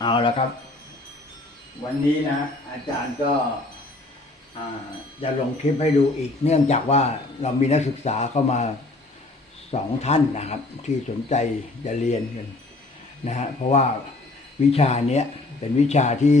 เอาละครับ วันนี้นะ อาจารย์ก็อ่าจะลงคลิปให้ดูอีก เนื่องจากว่าเรามีนักศึกษาเข้ามาสองท่านนะครับ ที่สนใจจะเรียนกันนะฮะเพราะว่าวิชาเนี้ยเป็นวิชาที่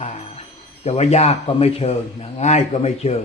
อ่าจะว่ายากก็ไม่เชิงนะง่ายก็ไม่เชิง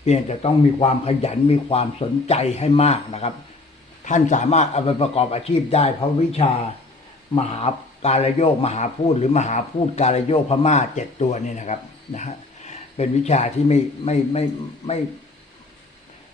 เพียงแต่ต้องมีความขยันมีความสนใจให้มากนะครับ ท่านสามารถเอาไปประกอบอาชีพได้ เพราะวิชามหา การโยกมหาพูดหรือมหาพูดการโยกพม่าเจ็ดตัวนี่นะครับนะฮะเป็นวิชาที่ไม่ไม่ไม่ไม่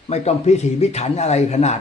ไม่ต้องพิถีพิถันอะไรขนาด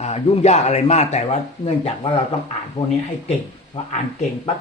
อ่ายุ่งยากอะไรมากแต่ว่าเนื่องจากว่าเราต้องอ่านพวกนี้ให้เก่งพออ่านเก่งปั๊บ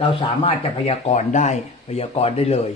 เราสามารถจะพยากรณ์ได้พยากรณ์ได้เลย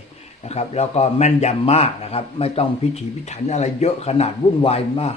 นะครับ แล้วก็แม่นยำมากนะครับ ไม่ต้องพิถีพิถันอะไรเยอะขนาดวุ่นวายมาก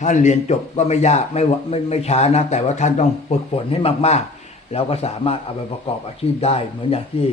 ท่านเรียนจบก็ไม่ยากไม่ไม่ไม่ช้านะ แต่ว่าท่านต้องฝึกฝนให้มากๆ แล้วก็สามารถเอาไปประกอบอาชีพได้ เหมือนอย่างที่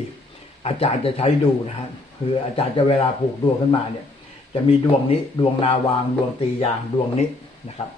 อาจารย์จะใช้ดูนะฮะคืออาจารย์จะเวลาผูกดวงขึ้นมาเนี่ย จะมีดวงนี้ดวงนาวางดวงตียางดวงนี้นะครับ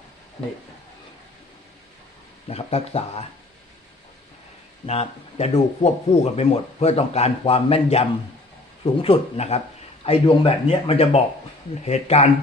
นี่นะครับทักษะนะจะดูควบคู่กันไปหมด เพื่อต้องการความแม่นยำสูงสุดนะครับ ไอ้ดวงแบบเนี้ยมันจะบอกเหตุการณ์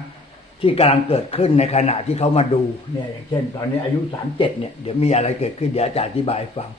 ที่กำลังเกิดขึ้นในขณะที่เขามาดูเนี่ยอย่างเช่น ตอนนี้อายุสามเจ็ดเนี่ยเดี๋ยวมีอะไรเกิดขึ้นเดี๋ยวอาจารย์อธิบายฟัง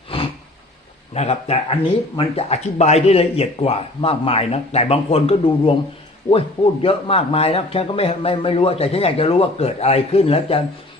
นะครับ แต่อันนี้มันจะอธิบายได้ละเอียดกว่ามากมายนะแต่บางคนก็ดูดวงโอ้ยพูดเยอะมากมายนะฉันก็ไม่ไม่ไม่รู้แต่ฉันอยากจะรู้ว่าเกิดอะไรขึ้น แล้วจะ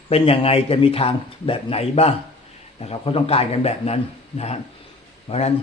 เป็นยังไงจะมีทางแบบไหนบ้างนะครับเขาต้องการกันแบบนั้นนะฮะเพราะฉะนั้น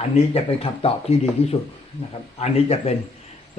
อันนี้จะเป็นคำตอบที่ดีที่สุดนะครับ อันนี้จะเป็น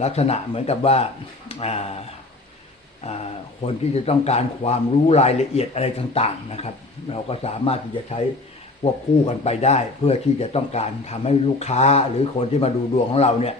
ลักษณะเหมือนกับว่าอ่า คนที่จะต้องการความรู้รายละเอียดอะไรต่างๆนะครับ เราก็สามารถที่จะใช้ควบคู่กันไปได้ เพื่อที่จะต้องการทำให้ลูกค้าหรือคนที่มาดูดวงของเราเนี่ย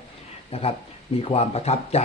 นะครับ มีความประทับใจ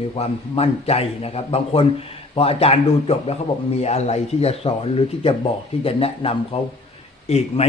มีความมั่นใจนะครับ บางคนพออาจารย์ดูจบแล้วเขาบอกมีอะไรที่จะสอนหรือที่จะบอกที่จะแนะนำเขาอีกไหม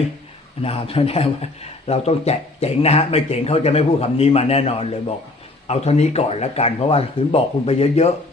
นะครับแสดงว่าเราต้องแจเจ๋งนะฮะไม่เจ๋งเขาจะไม่พูดคำนี้มาแน่นอนเลยบอก เอาเท่านี้ก่อนละกัน เพราะว่าถึงบอกคุณไปเยอะๆ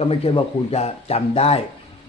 ก็ไม่ใช่ว่าคุณจะจำได้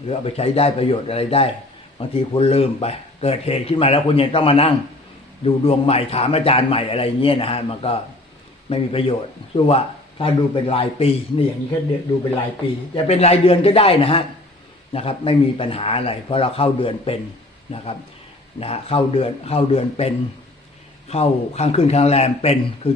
หรือเอาไปใช้ได้ประโยชน์อะไรได้บางทีคุณลืมไป เกิดเหตุขึ้นมาแล้วคุณยังต้องมานั่ง ดูดวงใหม่ถามอาจารย์ใหม่อะไรเงี้ยนะฮะมันก็ไม่มีประโยชน์สู้ว่าถ้าดูเป็นรายปีนี่อย่างนี้ก็ดูเป็นรายปี จะเป็นรายเดือนก็ได้นะฮะนะครับ ไม่มีปัญหาอะไร เพราะเราเข้าเดือนเป็นนะครับนะฮะเข้าเดือนเข้าเดือนเป็น เข้าข้างขึ้นข้างแรมเป็นคือ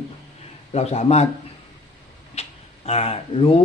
เราสามารถรู้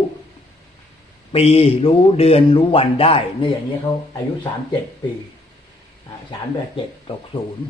ปีรู้เดือนรู้วันได้ในอย่างนี้ยเขาอายุสามเจ็ดปีสามแปดเจ็ดตกศูนย์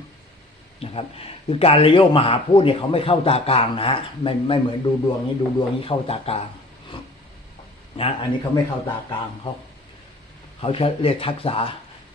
นะครับ คือการระโยกมหาพูดเนี่ยเขาไม่เข้าตากลางนะฮะไม่ไม่เหมือนดูดวงนี้ดูดวงนี้เข้าตากลางนะอันนี้เขาไม่เข้าตากลางเขาเขาใช้เรียกทักษะ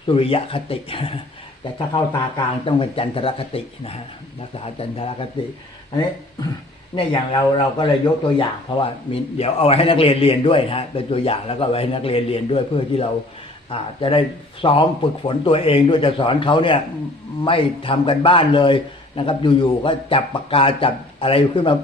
สุริยคติ แต่ถ้าเข้าตากลางต้องเป็นจันทรคตินะฮะทักษะจันทรคติ อันนี้ เนี่ยอย่างเราเราก็เลยยกตัวอย่างเพราะว่ามีเดี๋ยวเอาไว้ให้นักเรียนเรียนด้วยนะฮะเป็นตัวอย่างแล้วก็เอาไว้ให้นักเรียนเรียนด้วยเพื่อที่เราจะได้ซ้อมฝึกฝนตัวเองด้วยจะสอนเขาเนี่ยไม่ทำกันบ้านเลยนะครับ อยู่ๆก็จับปากกาจับอะไรขึ้นมา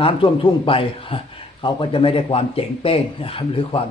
น้ำท่วมทุ่งไปเขาก็จะไม่ได้ความเจ๋งเป้งนะครับหรือความ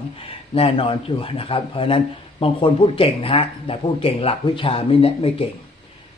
แน่นอนชัวนะครับ เพราะฉะนั้นบางคนพูดเก่งนะฮะแต่พูดเก่งหลักวิชาไม่แน่ไม่เก่ง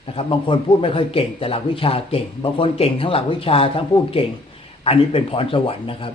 นะครับบางคนพูดไม่ค่อยเก่ง แต่หลักวิชาเก่ง บางคนเก่งทั้งหลักวิชาทั้งพูดเก่ง อันนี้เป็นพรสวรรค์นะครับ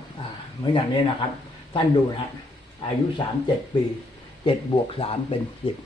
เหมือนอย่างนี้นะครับ ท่านดูนะฮะอายุสามเจ็ดปีเจ็ดบวกสามเป็นสิบ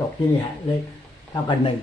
ตกที่นี่ฮะเลขเท่ากันหนึ่ง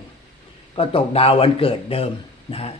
ก็ตกดาววันเกิดเดิมนะฮะ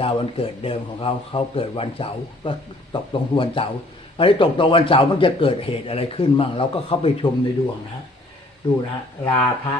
ดาววันเกิดเดิมของเขาเขาเกิดวันเสาร์ก็ตกตรงวันเสาร์อันนี้ตกตรงวันเสาร์มันจะเกิดเหตุอะไรขึ้นบ้างเราก็เข้าไปชมในดวงนะฮะดูนะฮะลาพระ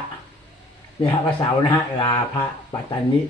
นี่ฮะพระเสานะฮะลาภะปัตตานิ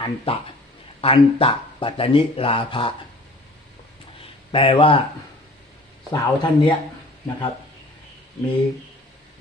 อันตะ อันตะปัตตานิลาภะแปลว่าสาวท่านเนี้ยนะครับ มี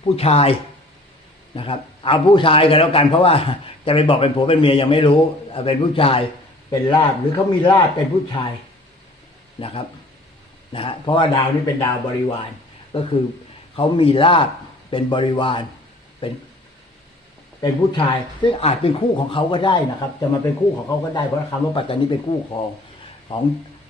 ผู้ชายนะครับ เอาผู้ชายกันแล้วกันเพราะว่าจะไปบอกเป็นผัวเป็นเมียยังไม่รู้เอาเป็นผู้ชายเป็นลาบหรือเขามีลาบเป็นผู้ชายนะครับนะฮะเพราะว่าดาวนี้เป็นดาวบริวาร ก็คือเขามีลาบเป็นบริวารเป็น เป็นผู้ชาย ซึ่งอาจเป็นคู่ของเขาก็ได้นะครับ จะมาเป็นคู่ของเขาก็ได้เพราะคำว่าปัตตานีเป็นคู่ของของ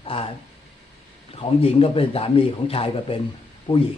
อ่าของหญิงก็เป็นสามีของชายก็เป็นผู้หญิง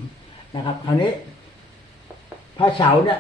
นะครับ คราวนี้พระเสาร์เนี่ย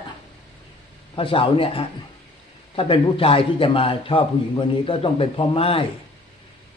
พระเสาร์เนี่ยฮะถ้าเป็นผู้ชายที่จะมาชอบผู้หญิงคนนี้ก็ต้องเป็นพ่อไม้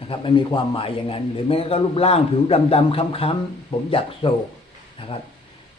นะครับมันมีความหมายอย่างนั้น หรือไม่ก็รูปร่างผิวดำๆค้ำๆผมอยากโศกนะครับ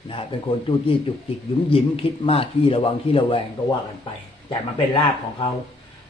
นะฮะเป็นคนจู้จี้จุกจิกหยุมหยิมคิดมากที่ระวังที่ระแวงก็ว่ากันไป แต่มันเป็นลาบของเขา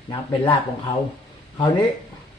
นะเป็นลาบของเขาคราวนี้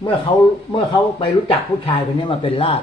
เมื่อเขาเมื่อเขาไปรู้จักผู้ชายคนนี้มาเป็นลาบ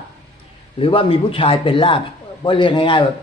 หรือว่ามีผู้ชายเป็นลาบเพราะเรียกง่ายๆแบบ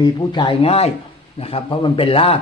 มีผู้ชายง่ายนะครับ เพราะมันเป็นลาบ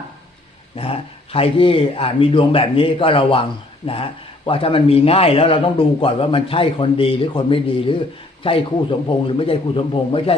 นะฮะใครที่อ่ามีดวงแบบนี้ก็ระวังนะฮะว่าถ้ามันมีง่ายแล้วเราต้องดูก่อนว่ามันใช่คนดีหรือคนไม่ดีหรือ ใช่คู่สมพงษ์หรือไม่ใช่คู่สมพงษ์ไม่ใช่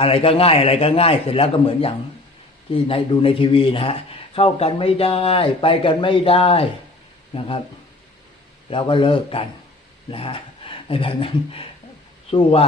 อะไรก็ง่ายอะไรก็ง่าย เสร็จแล้วก็เหมือนอย่างที่ในดูในทีวีนะฮะเข้ากันไม่ได้ ไปกันไม่ได้นะครับเราก็เลิกกันนะฮะไอ้แบบนั้นสู้ว่า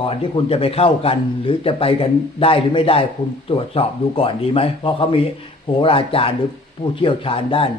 ก่อนที่คุณจะไปเข้ากัน หรือจะไปกันได้หรือไม่ได้คุณตรวจสอบดูก่อนดีไหม เพราะเขามีโหราจารย์หรือผู้เชี่ยวชาญด้าน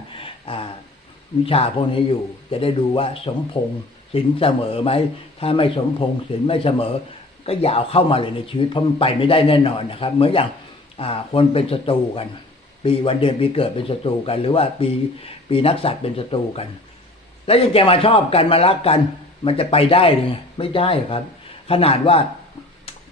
วิชาพวกนี้อยู่ จะได้ดูว่าสมพงษ์ สินเสมอไหม ถ้าไม่สมพงษ์สินไม่เสมอ ก็อย่าเอาเข้ามาเลยในชีวิตเพราะมันไปไม่ได้แน่นอนนะครับ เหมือนอย่างคนเป็นศัตรูกัน ปีวันเดือนปีเกิดเป็นศัตรูกัน หรือว่าปีปีนักษัตว์เป็นศัตรูกัน แล้วยังจะมาชอบกันมารักกัน มันจะไปได้เลยไม่ได้ครับ ขนาดว่า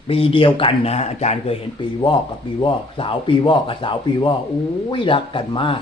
ปีเดียวกันนะอาจารย์เคยเห็นปีวอกกับปีวอก สาวปีวอกกับสาวปีวอกอุ้ยรักกันมาก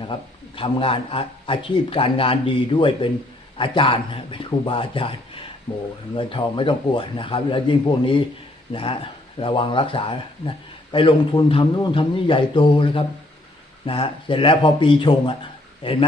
นะครับทำงานอาอาชีพการงานดีด้วยเป็น อาจารย์นะเป็นครูบาอาจารย์โมเงินทองไม่ต้องกลัวนะครับ แล้วยิ่งพวกนี้นะฮะระวังรักษานะไปลงทุนทำนู่นทำนี่ใหญ่โตนะครับนะฮะเสร็จแล้วพอปีชงอะ เห็นไหม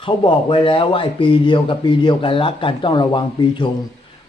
เขาบอกไว้แล้วว่าไอ้ปีเดียวกับปีเดียวกันรักกันต้องระวังปีชง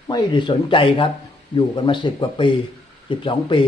ไม่ได้สนใจครับ อยู่กันมาสิบกว่าปีสิบสองปี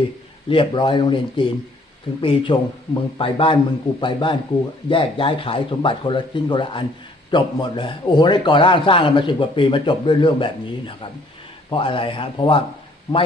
เรียบร้อยโรงเรียนจีน ถึงปีชงมึงไปบ้านมึงกูไปบ้านกูแยกย้ายขายสมบัติคนละชิ้นคนละอัน จบหมดเลยโอ้โหได้ก่อร่างสร้างกันมาสิบกว่าปีมาจบด้วยเรื่องแบบนี้นะครับ เพราะอะไรฮะเพราะว่าไม่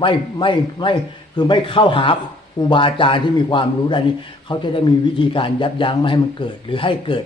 ไม่ไม่ไม่คือไม่เข้าหาครูบาอาจารย์ที่มีความรู้ด้านนี้ เขาจะได้มีวิธีการยับยั้งไม่ให้มันเกิด หรือให้เกิด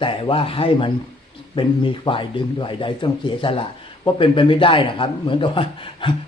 แต่ว่าให้มันเป็นมีฝ่ายดึงฝ่ายใดต้องเสียสละเพราะเป็นไปไม่ได้นะครับ เหมือนกับว่า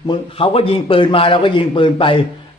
มึงเขาก็ยิงปืนมาเราก็ยิงปืนไป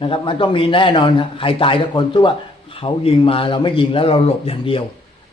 นะครับ มันต้องมีแน่นอนใครตายทุกคนทั่วาเขายิงมาเราไม่ยิงแล้วเราหลบอย่างเดียว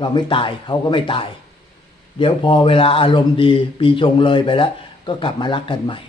เราไม่ตายเขาก็ไม่ตาย เดี๋ยวพอเวลาอารมณ์ดี ปีชงเลยไปแล้ว ก็กลับมารักกันใหม่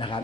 นะครับ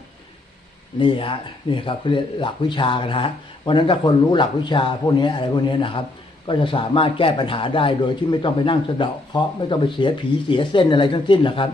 นี่ฮะนี่ครับเขาเรียกหลักวิชากันฮะวันนั้นถ้าคนรู้หลักวิชาพวกนี้อะไรพวกนี้นะครับ ก็จะสามารถแก้ปัญหาได้โดยที่ไม่ต้องไปนั่งสะเดาะเคาะไม่ต้องไปเสียผีเสียเส้นอะไรทั้งสิ้นนะครับ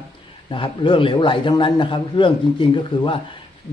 นะครับ เรื่องเหลวไหลทั้งนั้นนะครับ เรื่องจริง ๆ ก็คือว่า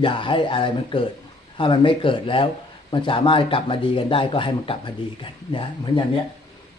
อย่าให้อะไรมันเกิด ถ้ามันไม่เกิดแล้ว มันสามารถกลับมาดีกันได้ ก็ให้มันกลับมาดีกันนะเหมือนอย่างเนี้ย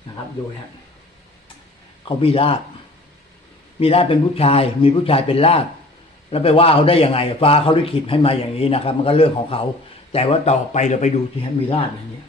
นะครับดูนะ เขามีลาบมีลาบเป็นผู้ชาย มีผู้ชายเป็นลาบแล้วไปว่าเขาได้ยังไง ฟ้าเขาลิขิตให้มาอย่างนี้นะครับ มันก็เรื่องของเขา แต่ว่าต่อไปเราไปดูที่มีลาบอย่างนี้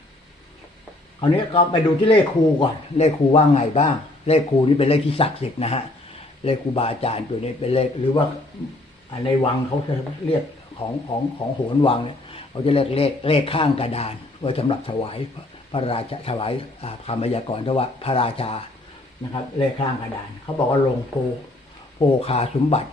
คราวนี้ก็ไปดูที่เลขครูก่อน เลขครูว่าไงบ้าง เลขครูนี่เป็นเลขที่ศักดิ์สิทธิ์นะฮะเลขครูบาอาจารย์ตัวนี้เป็นเลขหรือว่าในวังเขาจะเรียกของของของโหนวังเนี่ยเขาจะเรียกเลขเลขข้างกระดานไว้สำหรับถวายพระราชาถวายอ่าคำพยากรณ์ถวายพระราชา นะครับเลขข้างกระดาน เขาบอกว่าลงโพโพคาสมบัติ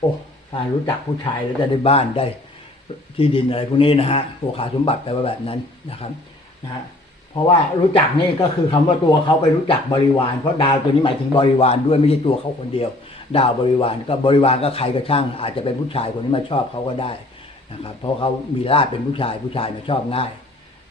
โอ้ถ้ารู้จักผู้ชายแล้วจะได้บ้านได้ที่ดินอะไรพวกนี้นะฮะโภคาสมบัติแปลว่าแบบนั้นนะครับนะฮะเพราะว่ารู้จักนี่ก็คือคำว่าตัวเขาไปรู้จักบริวาร เพราะดาวตัวนี้หมายถึงบริวารด้วยไม่ใช่ตัวเขาคนเดียว ดาวบริวารก็บริวารก็ใครก็ช่าง อาจจะเป็นผู้ชายคนนี้มาชอบเขาก็ได้นะครับ เพราะเขามีลาภเป็นผู้ชายผู้ชายมาชอบง่าย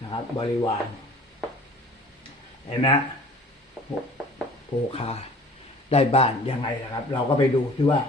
นะครับ บริวารเห็นไหม โภโภคาได้บ้านยังไงนะครับ เราก็ไปดูที่ว่า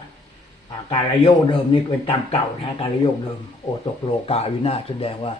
การระโยกเดิมนี่เป็นกรรมเก่านะการระโยกเดิม โอตกโลกาวินาแสดงว่า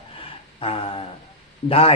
ได้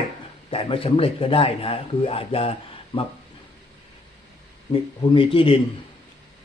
แต่ไม่สำเร็จก็ได้นะฮะคืออาจจะมาคุณมีที่ดิน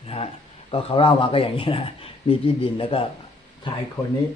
นะฮะก็เขาเล่ามาก็อย่างนี้นะมีที่ดินแล้วก็ชายคนนี้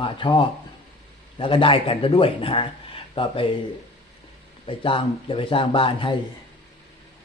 มาชอบ แล้วก็ได้กันซะด้วยนะฮะก็ไปไปจ้างจะไปสร้างบ้านให้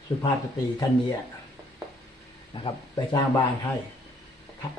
สุภาพสตรีท่านนี้นะครับ ไปสร้างบ้านให้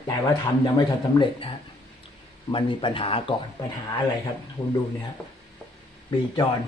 แต่ว่าทำยังไม่ทันสำเร็จนะฮะมันมีปัญหาก่อนปัญหาอะไรครับ คุณดูเนี่ยปีจร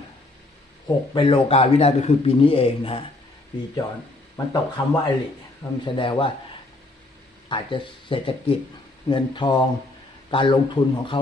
หกเป็นโลกาวินาศก็คือปีนี้เองนะฮะปีจรมันตกคำว่าอลิมันแสดงว่า อาจจะเศรษฐกิจเงินทองการลงทุนของเขา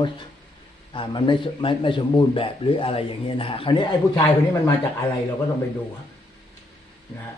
อ่ามันไม่ไม่ไม่สมบูรณ์แบบหรืออะไรอย่างเงี้ยนะฮะคราวนี้ไอ้ผู้ชายคนนี้มันมาจากอะไรเราก็ต้องไปดูฮะ นะฮะ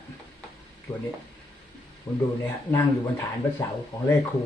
ตัวนี้คุณดูเนี่ยฮะนั่งอยู่บนฐานพระเสาของเลขครู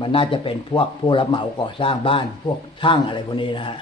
มันน่าจะเป็นพวกผู้รับเหมาก่อสร้างบ้าน พวกช่างอะไรพวกนี้นะฮะ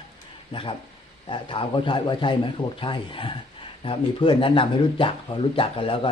นะครับถามเขาใช่ว่าใช่ไหมเขาบอกใช่นะครับมีเพื่อนแนะนำให้รู้จัก พอรู้จักกันแล้วก็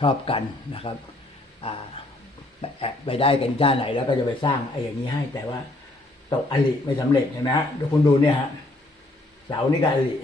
ชอบกันนะครับอ่าไปแอบไปได้กันชาติไหนแล้วก็จะไปสร้างไอ้อย่างนี้ให้ แต่ว่าตกอลิไม่สำเร็จเห็นไหมฮะคุณดูเนี่ยฮะเสานี่ก็อลิ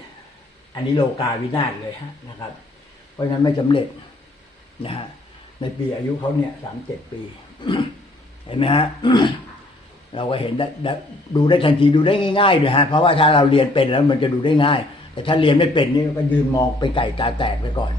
อันนี้โลกาวินาศเลยฮะนะครับ เพราะฉะนั้นไม่สำเร็จนะฮะในปีอายุเขาเนี่ยสามเจ็ดปี เห็นไหมฮะเราก็เห็นได้ดูได้ทันทีดูได้ง่ายๆด้วยฮะเพราะว่าถ้าเราเรียนเป็นแล้วมันจะดูได้ง่าย แต่ถ้าเรียนไม่เป็นนี่ก็ยืนมองเป็นไก่ตาแตกไปก่อน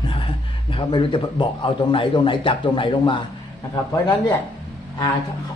นะครับไม่รู้จะบอกเอาตรงไหนตรงไหนจับตรงไหนลงมานะครับ เพราะฉะนั้นเนี่ยอา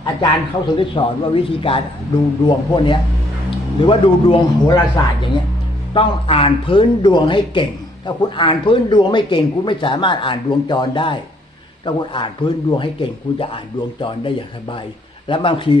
อาจารย์เขาถึงได้สอนว่าวิธีการดูดวงพวกนี้หรือว่าดูดวงโหราศาสตร์อย่างเงี้ย ต้องอ่านพื้นดวงให้เก่ง ถ้าคุณอ่านพื้นดวงไม่เก่งคุณไม่สามารถอ่านดวงจรได้ ถ้าคุณอ่านพื้นดวงให้เก่ง คุณจะอ่านดวงจรได้อย่างสบาย และบางที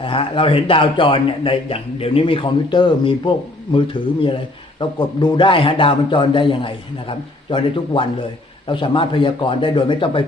นะฮะเราเห็นดาวจรเนี่ยในอย่างเดี๋ยวนี้มีคอมพิวเตอร์มีพวกมือถือมีอะไร เรากดดูได้ฮะดาวมันจรได้ยังไงนะครับ จรได้ทุกวันเลย เราสามารถพยากรณ์ได้โดยไม่ต้องไป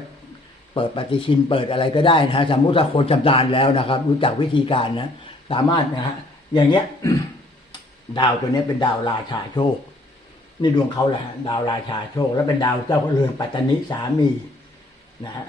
เปิดปฏิทินเปิดอะไรก็ได้นะฮะสมมติถ้าคนชำนาญแล้วนะครับ รู้จักวิธีการนะ สามารถนะฮะอย่างเงี้ย ดาวตัวนี้เป็นดาวราชาโชค นี่ดวงเขาแหละดาวราชาโชค แล้วเป็นดาวเจ้าเรือนปัตตานิสามีนะฮะ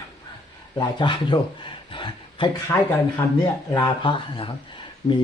ราชาโชคคล้ายๆกันคำเนี้ยราพะนะครับ มี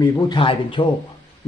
มีผู้ชายเป็นโชค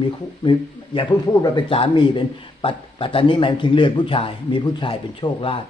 มีคู่มีอย่าเพิ่งพูดว่าเป็นสามีเป็นปัตปัตตานิหมายถึงเรือนผู้ชาย มีผู้ชายเป็นโชคลาภ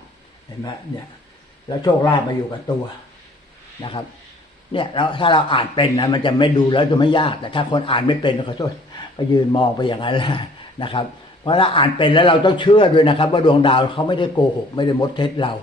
เห็นไหมเนี่ย แล้วโชคลาภมาอยู่กับตัวนะครับ เนี่ยแล้วถ้าเราอ่านเป็นนะมันจะไม่ดูแล้วจะไม่ยาก แต่ถ้าคนอ่านไม่เป็นขอโทษก็ยืนมองไปอย่างนั้นแหละนะครับ เพราะถ้าอ่านเป็นแล้วเราต้องเชื่อด้วยนะครับ ว่าดวงดาวเขาไม่ได้โกหก ไม่ได้มดเท็จเรา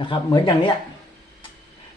นะครับ เหมือนอย่างเนี้ย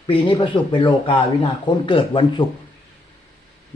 ปีนี้พระศุกร์เป็นโลกาวินาคนเกิดวันศุกร์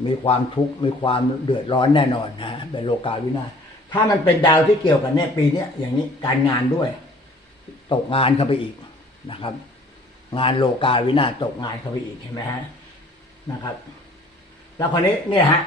มีความทุกข์มีความเดือดร้อนแน่นอนนะฮะเป็นโลกาวินาถ้ามันเป็นดาวที่เกี่ยวกันเนี่ยปีเนี้ยอย่างนี้การงานด้วย ตกงานเข้าไปอีกนะครับ งานโลกาวินาตกงานเข้าไปอีกเห็นไหมฮะนะครับ แล้วคราวนี้เนี่ยฮะ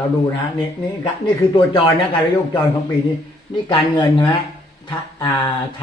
เราดูนะนี่นี่นี่คือตัวจรนะการโยกจรของปีนี้ นี่การเงินนะฮะถ้าอ่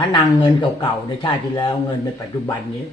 านางเงินเก่าๆในชาติที่แล้วเงินในปัจจุบันนี้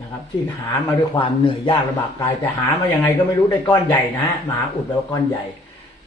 นะครับ ที่หามาด้วยความเหนื่อยยากลำบากกาย แต่หามายังไงก็ไม่รู้ได้ก้อนใหญ่นะฮะมหาอุดแปลว่าก้อนใหญ่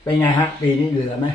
เป็นไงฮะ ปีนี้เหลือไหม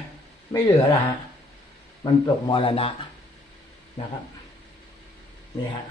ไม่เหลือละฮะมันตกมรณะนะครับนี่ฮะ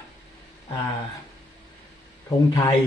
ธงชัย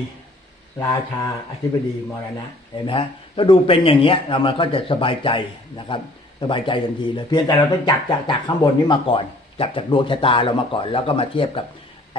ราชาอธิบดีมรณะเห็นไหมฮะ ก็ดูเป็นอย่างเงี้ยเรามันก็จะสบายใจนะครับ สบายใจทันทีเลย เพียงแต่เราต้องจับจากจากข้างบนนี้มาก่อน จับจากดวงชะตาเรามาก่อน แล้วก็มาเทียบกับไอ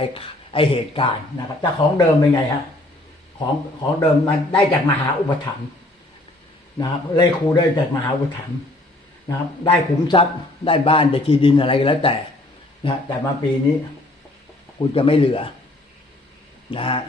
ไอเหตุการณ์นะครับแต่ของเดิมเป็นไงฮะของของเดิมมันได้จากมหาอุปถัมภ์นะครับเลขครูได้จากมหาอุปถัมภ์นะครับ ได้ขุมทรัพย์ได้บ้านได้ที่ดินอะไรก็แล้วแต่นะแต่มาปีนี้ คุณจะไม่เหลือนะฮะ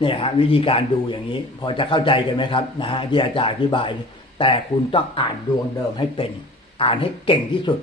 เนี่ยฮะวิธีการดูอย่างนี้ พอจะเข้าใจกันไหมครับนะฮะที่อาจารย์อธิบาย แต่คุณต้องอ่านดวงเดิมให้เป็น อ่านให้เก่งที่สุด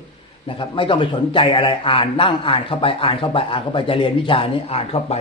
นะครับ ไม่ต้องไปสนใจอะไรอ่านนั่งอ่านเข้าไปอ่านเข้าไปอ่านเข้าไปจะเรียนวิชานี้อ่านเข้าไป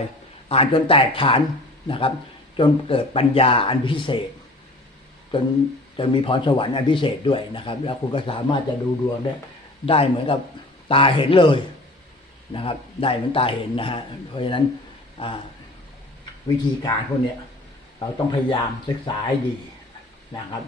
อ่านจนแตกฐานนะครับ จนเกิดปัญญาอันพิเศษ จนจนมีพรสวรรค์อันพิเศษด้วยนะครับ แล้วคุณก็สามารถจะดูดวงได้ได้เหมือนกับตาเห็นเลยนะครับ ได้เหมือนตาเห็นนะฮะเพราะฉะนั้นอ่า วิธีการพวกนี้เราต้องพยายามศึกษาให้ดีนะครับ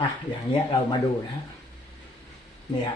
อะอย่างเงี้ยเรามาดูนะฮะเนี่ย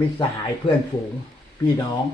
มิตรสหายเพื่อนฝูงพี่น้อง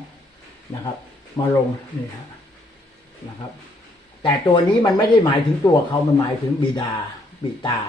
นะครับ มาลงนี่ฮะนะครับ แต่ตัวนี้มันไม่ได้หมายถึงตัวเขามันหมายถึงบิดา บิตา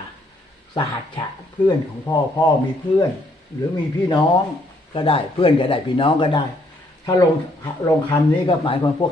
สหัชชะเพื่อนของพ่อพ่อมีเพื่อน หรือมีพี่น้องก็ได้เพื่อนก็ได้พี่น้องก็ได้ ถ้าลงลงคำนี้ก็หมายความพวก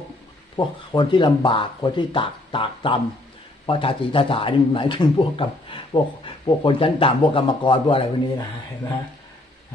พวกคนที่ลำบากคนที่ตากตากตำเพราะทาสีทาสานี่หมายถึงพวกกับพวกพวกคนชั้นต่ำพวกกรรมกรพวกอะไรพวกนี้นะเห็นไหมฮะ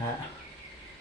ฮะ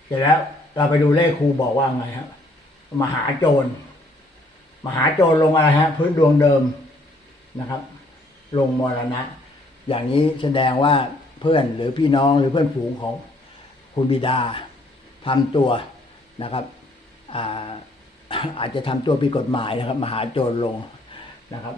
เสร็จแล้ว เราไปดูเลขครูบอกว่าไงครับมหาโจรมหาโจรลงอะไรฮะ พื้นดวงเดิมนะครับ ลงมรณะ อย่างนี้แสดงว่าเพื่อนหรือพี่น้องหรือเพื่อนฝูงของคุณบิดาทำตัวนะครับ อาจจะทำตัวผิดกฎหมายนะครับ มหาโจรลงนะครับ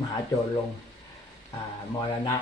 มหาโจรลงมรณะ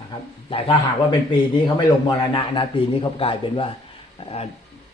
นะครับ แต่ถ้าหากว่าเป็นปีนี้เขาไม่ลงมรณะนะ ปีนี้เขากลายเป็นว่า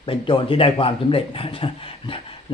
เป็นโจรที่ได้ความสำเร็จ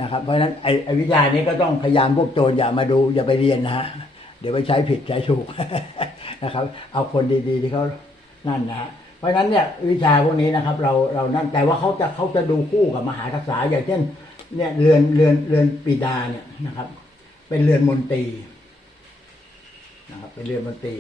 นะครับ เพราะฉะนั้นไอ้วิชานี้ก็ต้องพยายามพวกโจรอย่ามาดูอย่าไปเรียนนะฮะเดี๋ยวไปใช้ผิดใช้ถูกนะครับ เอาคนดีๆที่เขานั่นนะฮะ ราะฉะนั้นเนี่ยวิชาพวกนี้นะครับ เราเรานั่นแต่ว่าเขาจะเขาจะดูคู่กับมหาทักษะอย่างเช่น เนี่ยเรือนเรือนเรือนปีดาเนี่ยนะครับ เป็นเรือนมนตรีนะครับ เป็นเรือนมนตรี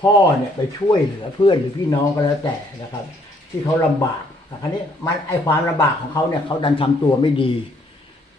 พ่อเนี่ยไปช่วยเหลือเพื่อนหรือพี่น้องก็แล้วแต่นะครับ ที่เขาลำบากแต่คราวนี้มันไอความลำบากของเขาเนี่ยเขาดันทำตัวไม่ดี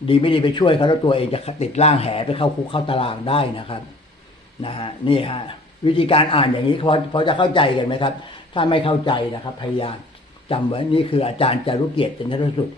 ดีไม่ดีไปช่วยเขาแล้วตัวเองจะติดร่างแหไปเข้าคุกเข้าตารางได้นะครับ นะฮะนี่ฮะ วิธีการอ่านอย่างนี้พอพอจะเข้าใจกันไหมครับ ถ้าไม่เข้าใจนะครับ พยายามจำไว้นี่คืออาจารย์จารุเกียรติจันทรสุด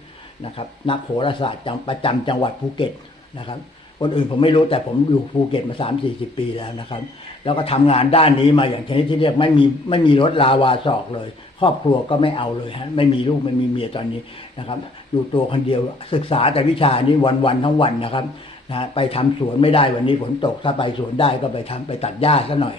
นะครับ นักโหราศาสตร์ประจำจังหวัดภูเก็ตนะครับ คนอื่นผมไม่รู้แต่ผมอยู่ภูเก็ตมาสามสี่สิบปีแล้วนะครับ แล้วก็ทำงานด้านนี้มาอย่างชนิดที่เรียกไม่มีไม่มีรถลาวาศอกเลย ครอบครัวก็ไม่เอาเลยฮะไม่มีลูกไม่มีเมียตอนนี้นะครับ อยู่ตัวคนเดียวศึกษาแต่วิชานี้วันวันทั้งวันนะครับนะไปทำสวนไม่ได้วันนี้ฝนตกถ้าไปสวนได้ก็ไปทำไปตัดหญ้าซะหน่อย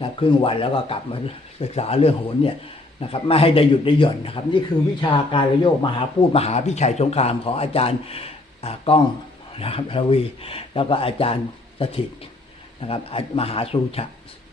นะครึ่งวันแล้วก็กลับมาศึกษาเรื่องโหนเนี่ยนะครับไม่ให้ได้หยุดได้หย่อนนะครับ นี่คือวิชาการโยกมหาพูดมหาพิชัยสงครามของอาจารย์ก้องนะครับรวี แล้วก็อาจารย์สถิตนะครับมหาสูชะ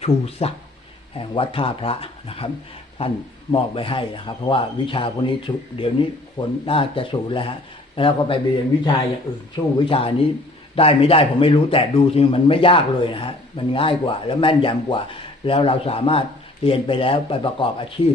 ชูศักดิ์แห่งวัดท่าพระนะครับ ท่านมอบไว้ให้นะครับ เพราะว่าวิชาพวกนี้เดี๋ยวนี้คนน่าจะสูญแล้วฮะแล้วก็ไปเรียนวิชาอย่างอื่น สู้วิชานี้ได้ไม่ได้ผมไม่รู้แต่ดูจริงมันไม่ยากเลยนะฮะมันง่ายกว่า แล้วแม่นยำกว่า แล้วเราสามารถเรียนไปแล้วไปประกอบอาชีพ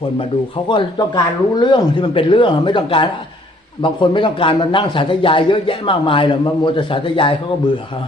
คนมาดูเขาก็ต้องการรู้เรื่องที่มันเป็นเรื่องไม่ต้องการ บางคนไม่ต้องการมานั่งสาธยายเยอะแยะมากมายหรอกมาโมวแต่สาธยายเขาก็เบื่อครับ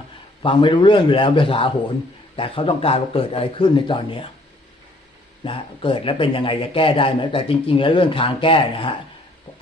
ฟังไม่รู้เรื่องอยู่แล้วภาษาโหนแต่เขาต้องการว่าเกิดอะไรขึ้นในตอนเนี้ยนะเกิดแล้วเป็นยังไงจะแก้ได้ไหมแต่จริง ๆ แล้วเรื่องทางแก้นะฮะ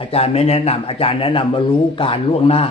อาจารย์ไม่แนะนำอาจารย์แนะนำมารู้การล่วงหน้า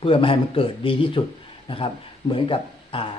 เพื่อไม่ให้มันเกิดดีที่สุดนะครับ เหมือนกับอ่า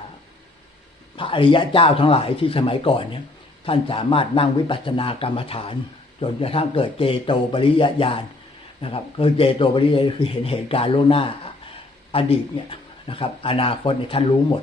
พระอริยะเจ้าทั้งหลายที่สมัยก่อนเนี่ยท่านสามารถนั่งวิปัสสนากรรมฐาน จนกระทั่งเกิดเจโตปริยญาณนะครับคือเจโตปริยญาณคือเห็นเหตุการณ์ล่วงหน้าอดีตเนี่ยนะครับ อนาคตเนี่ยท่านรู้หมด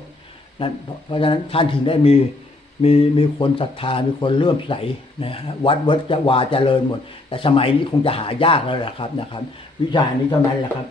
นั้นเพราะฉะนั้นท่านถึงได้มีมีมีคนศรัทธามีคนเลื่อมใสนะฮะวัดวัดจะวาจเจริญหมด แต่สมัยนี้คงจะหายากแล้วแหละครับนะครับ วิชานี้เท่านั้นแหละครับ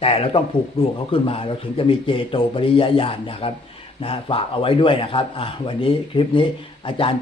แต่เราต้องผูกดวงเขาขึ้นมา เราถึงจะมีเจโตปริยญาณนะครับ นะฝากเอาไว้ด้วยนะครับวันนี้คลิปนี้อาจารย์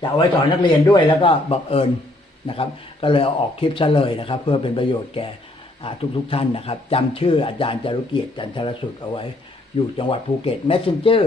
จะเอาไว้สอนนักเรียนด้วย แล้วก็บังเอิญนะครับ ก็เลยเอาออกคลิปซะเลยนะครับ เพื่อเป็นประโยชน์แก่อ่าทุกท่านนะครับจำชื่ออาจารย์จารุเกียรติจันทรสุดเอาไว้ อยู่จังหวัดภูเก็ต messenger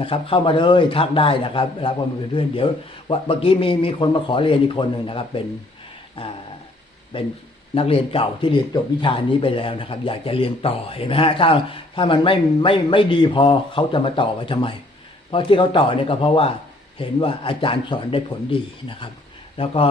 นะครับ เข้ามาเลยทักได้นะครับรับความเป็นเพื่อนเดี๋ยวว่าเมื่อกี้มีมีคนมาขอเรียนอีกคนหนึ่งนะครับ เป็นอ่าเป็น นักเรียนเก่าที่เรียนจบวิชานี้ไปแล้วนะครับ อยากจะเรียนต่อเห็นไหมฮะถ้าถ้ามันไม่ไม่ไม่ดีพอเขาจะมาต่อไปทำไม เพราะที่เขาต่อเนี่ยก็เพราะว่าเห็นว่าอาจารย์สอนได้ผลดีนะครับ แล้วก็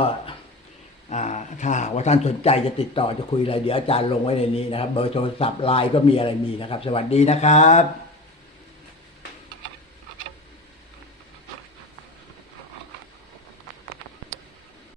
ถ้าหากว่าท่านสนใจจะติดต่อจะคุยอะไรเดี๋ยวอาจารย์ลงไว้ในนี้นะครับ เบอร์โทรศัพท์ไลน์ก็มีอะไรมีนะครับ สวัสดีนะครับ